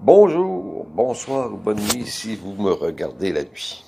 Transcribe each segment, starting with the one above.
Bonjour, bonsoir bonne nuit si vous me regardez la nuit.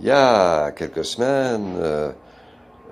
Il y a quelques semaines, euh,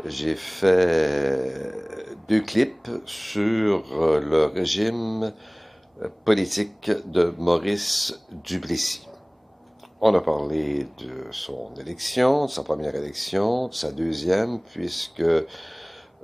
j'ai fait deux clips sur euh, le régime politique de Maurice Duplessis. On a parlé de son élection, de sa première élection, de sa deuxième, puisque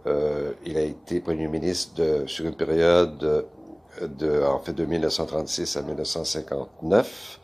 euh, il a été premier ministre sur une période de, en fait, de 1936 à 1959,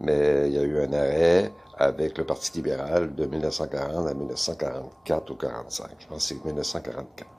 mais il y a eu un arrêt avec le Parti libéral de 1940 à 1944 ou 45. Je pense que c'est 1944.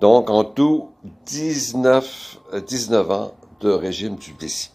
Donc, en tout, 19, 19 ans de régime du Duplessis.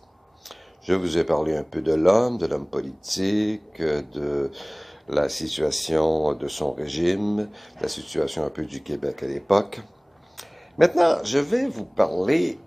Je vous ai parlé un peu de l'homme, de l'homme politique, de la situation de son régime, la situation un peu du Québec à l'époque. Maintenant, je vais vous parler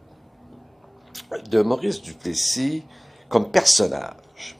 de Maurice Duplessis comme personnage.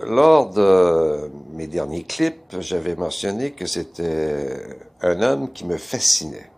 Lors de mes derniers clips, j'avais mentionné que c'était un homme qui me fascinait.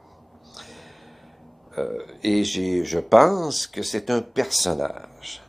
Euh, et je pense que c'est un personnage.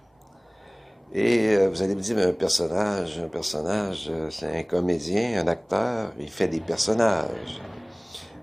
Et euh, vous allez me dire, mais un personnage, un personnage, euh, c'est un comédien, un acteur, il fait des personnages.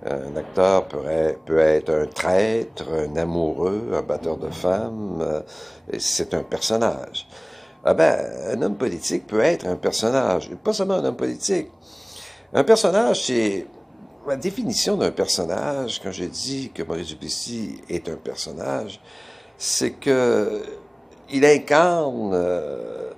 Un acteur peut être, un traître, un amoureux, un batteur de femmes, c'est un personnage. Ah ben, un homme politique peut être un personnage, pas seulement un homme politique. Un personnage, c'est la définition d'un personnage, quand je dis que Maurice Duplessis est un personnage, c'est que il incarne, euh,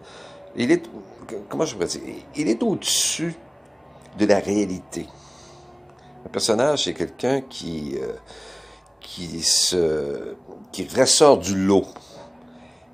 il est, comment je pourrais dire, il est au-dessus de la réalité. Un personnage, c'est quelqu'un qui, euh, qui ressort du lot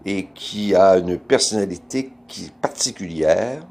et qui a une personnalité qui est particulière,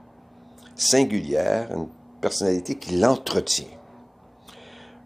singulière, une personnalité qui l'entretient.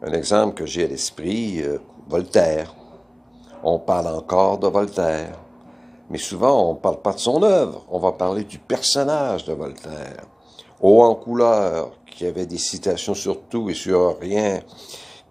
Un exemple que j'ai à l'esprit, euh, Voltaire. On parle encore de Voltaire, mais souvent on ne parle pas de son œuvre, on va parler du personnage de Voltaire. En couleur, qui avait des citations sur tout et sur rien,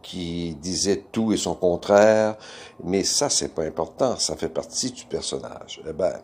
qui disait tout et son contraire, mais ça c'est pas important, ça fait partie du personnage. Eh ben,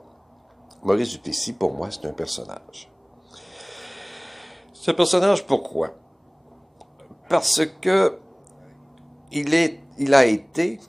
Maurice Duplessis, pour moi, c'est un personnage. Un personnage pourquoi? Parce que il, est, il a été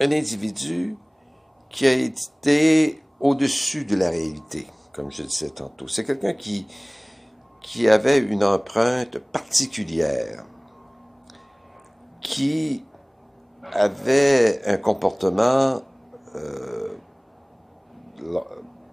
un individu qui a été au-dessus de la réalité, comme je disais tantôt. C'est quelqu'un qui, qui avait une empreinte particulière, qui avait un comportement euh,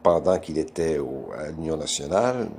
pendant qu'il était à l'Union nationale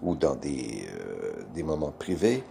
ou dans des, euh, des moments privés,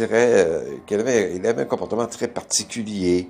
euh, avait, il avait un comportement très particulier.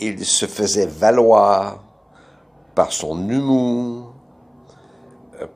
Il se faisait valoir par son humour,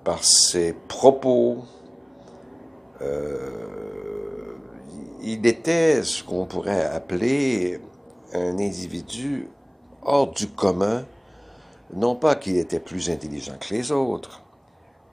par ses propos. Euh, il était ce qu'on pourrait appeler un individu hors du commun, non pas qu'il était plus intelligent que les autres,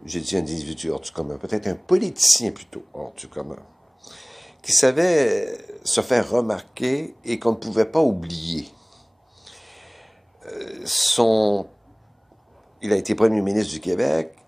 j'ai dit un individu hors du commun, peut-être un politicien plutôt hors du commun qui savait se faire remarquer et qu'on ne pouvait pas oublier. Euh, son, il a été premier ministre du Québec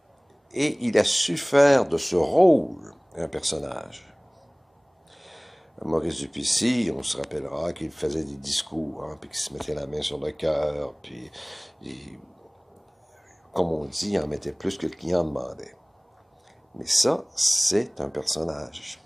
et il a su faire de ce rôle un personnage. Maurice Duplessis, on se rappellera qu'il faisait des discours, hein, puis qu'il se mettait la main sur le cœur, puis, comme on dit, il en mettait plus que le client demandait. Mais ça, c'est un personnage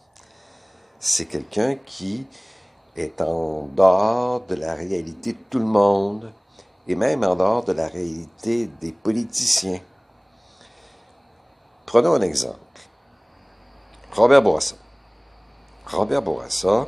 c'est quelqu'un qui est en dehors de la réalité de tout le monde et même en dehors de la réalité des politiciens. Prenons un exemple. Robert Bourassa. Robert Bourassa,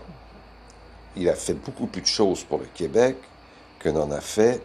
il a fait beaucoup plus de choses pour le Québec que n'en a fait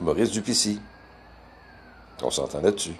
Maurice Duplessis. On s'entend là-dessus.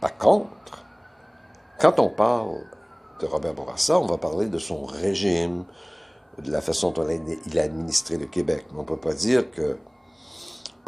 Par contre, quand on parle de Robert Bourassa, on va parler de son régime, de la façon dont il a administré le Québec. Mais on ne peut pas dire que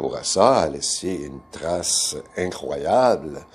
Bourassa a laissé une trace incroyable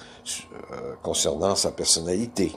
euh, concernant sa personnalité.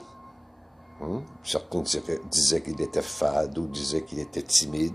Hmm? Certains disaient qu'il était fade ou disaient qu'il était timide.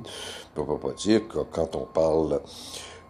On ne pas dire que quand on parle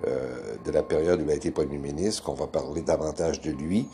euh, de la période où il a été Premier ministre qu'on va parler davantage de lui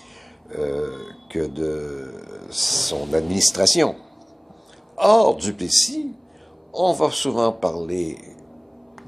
euh, que de son administration. Or, Duplessis, on va souvent parler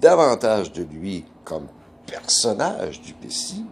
davantage de lui comme personnage Duplessis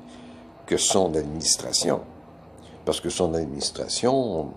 que son administration. Parce que son administration,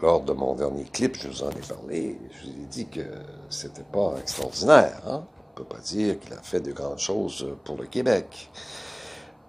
lors de mon dernier clip, je vous en ai parlé, je vous ai dit que c'était pas extraordinaire. Hein? On peut pas dire qu'il a fait de grandes choses pour le Québec.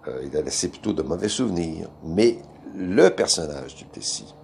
Euh, il a laissé plutôt de mauvais souvenirs. Mais le personnage du Plessis,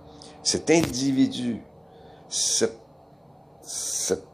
cet individu, cette, cette,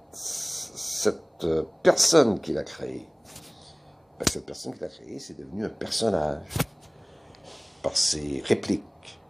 euh, personne qu'il a créée, cette personne qu'il a créée, c'est devenu un personnage par ses répliques,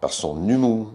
par son humour.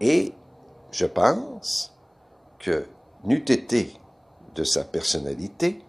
Et je pense que n'eût été de sa personnalité,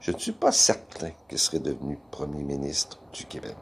je ne suis pas certain qu'il serait devenu Premier ministre du Québec.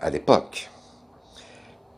À l'époque,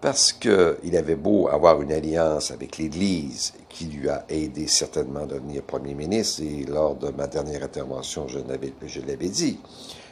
parce qu'il avait beau avoir une alliance avec l'Église qui lui a aidé certainement à devenir Premier ministre, et lors de ma dernière intervention, je l'avais dit,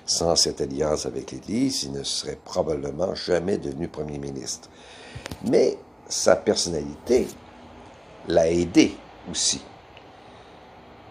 sans cette alliance avec l'Église, il ne serait probablement jamais devenu Premier ministre. Mais sa personnalité l'a aidé aussi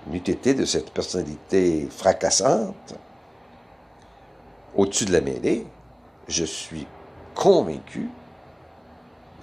n'eût été de cette personnalité fracassante, au-dessus de la mêlée, je suis convaincu,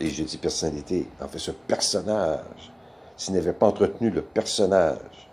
et je dis personnalité, en fait ce personnage, s'il n'avait pas entretenu le personnage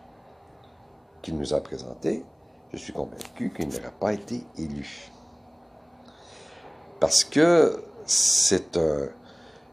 qu'il nous a présenté, je suis convaincu qu'il n'aurait pas été élu. Parce que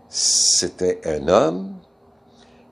c'était un homme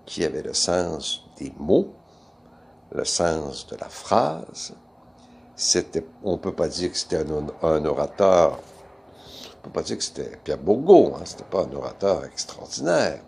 qui avait le sens des mots, le sens de la phrase. On peut pas dire que c'était un, orateur, peut pas dire que c'était Pierre Bourgault, hein, c'était pas un orateur extraordinaire.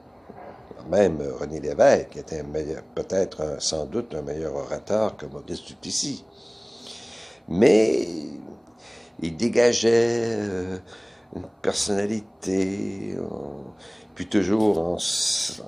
Même René Lévesque était peut-être sans doute un meilleur orateur que Maurice Duplessis. Mais il dégageait euh, une personnalité, puis toujours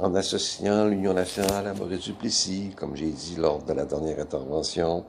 en, associant l'Union nationale à Maurice Duplessis, comme j'ai dit lors de la dernière intervention,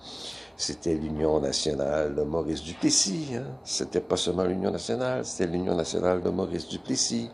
c'était l'Union nationale de Maurice Duplessis. Hein? C'était pas seulement l'Union nationale, c'était l'Union nationale de Maurice Duplessis.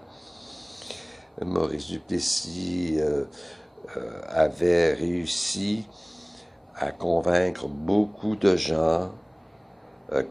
Maurice Duplessis euh, euh, avait réussi à convaincre beaucoup de gens euh,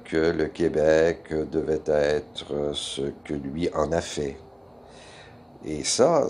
que le Québec devait être ce que lui en a fait. Et ça,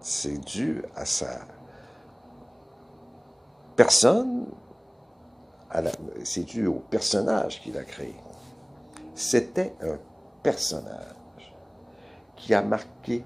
c'est dû à sa personne, c'est dû au personnage qu'il a créé. C'était un personnage qui a marqué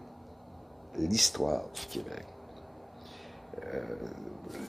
l'histoire du Québec. Euh,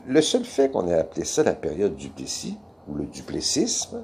le seul fait qu'on ait appelé ça la période du Plessis, ou le duplessisme,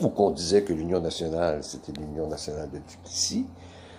ou qu'on disait que l'Union nationale, c'était l'Union nationale de Duplessis,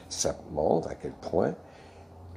ça montre à quel point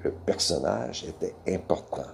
le personnage était important.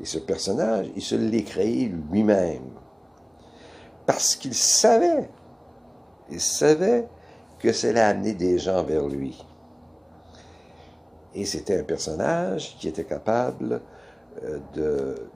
Et ce personnage, il se l'est créé lui-même. Parce qu'il savait, il savait que allait amener des gens vers lui. Et c'était un personnage qui était capable euh, de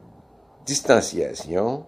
distanciation,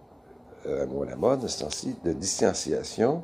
euh, à moi la mode, de distanciation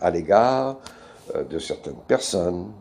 à l'égard euh, de certaines personnes.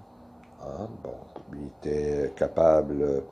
Hein, bon, il était capable,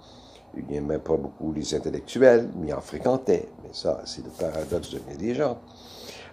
il n'aimait pas beaucoup les intellectuels, mais il en fréquentait. Mais ça, c'est le paradoxe de bien des gens.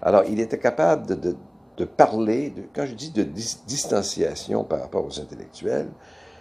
Alors, il était capable de, parler, quand je dis de distanciation par rapport aux intellectuels,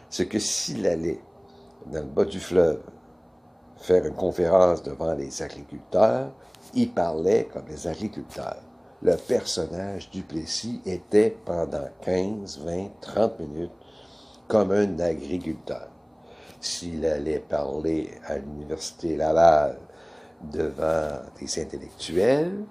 c'est que s'il allait dans le bas du fleuve faire une conférence devant les agriculteurs, il parlait comme les agriculteurs le personnage du Plessis était pendant 15, 20, 30 minutes comme un agriculteur. S'il allait parler à l'Université Laval devant des intellectuels,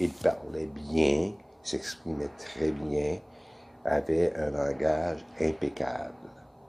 il parlait bien, s'exprimait très bien, avait un langage impeccable,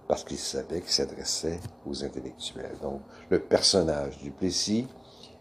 parce qu'il savait qu'il s'adressait aux intellectuels. Donc, le personnage du Plessis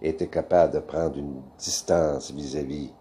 était capable de prendre une distance vis-à-vis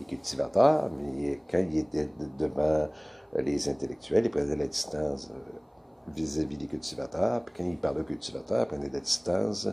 les cultivateurs, mais quand il était devant les intellectuels, il prenait la distance euh, vis-à-vis des cultivateurs, puis quand il parlait aux cultivateurs, il prenait la distance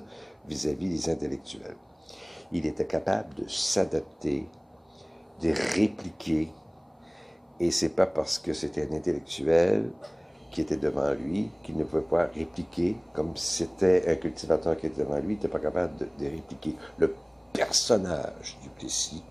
vis-à-vis des intellectuels. Il était capable de s'adapter, de répliquer, et c'est pas parce que c'était un intellectuel qui était devant lui qu'il ne pouvait pas répliquer, comme c'était un cultivateur qui était devant lui, il n'était pas capable de, de répliquer. Le personnage du Plessis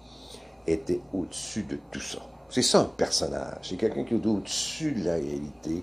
était au-dessus de tout ça. C'est ça un personnage. C'est quelqu'un qui est au-dessus de la réalité,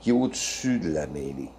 qui est au-dessus de la mêlée,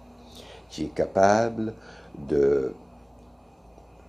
qui est capable de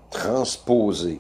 transposer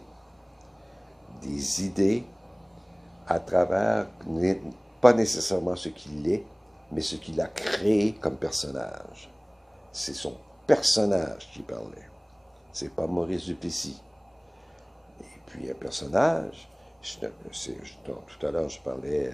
des idées à travers, pas nécessairement ce qu'il est, mais ce qu'il a créé comme personnage. C'est son personnage qui parlait. C'est pas Maurice Duplessis. Et puis un personnage, tout à l'heure, je parlais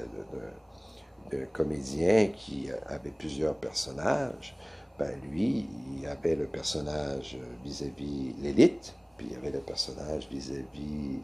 d'un comédien qui avait plusieurs personnages. Ben, lui, il avait le personnage vis-à-vis l'élite, puis il avait le personnage vis-à-vis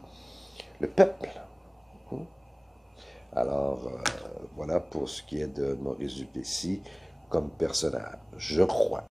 le peuple. Hein? Alors, euh, voilà pour ce qui est de Maurice Duplessis comme personnage, je crois.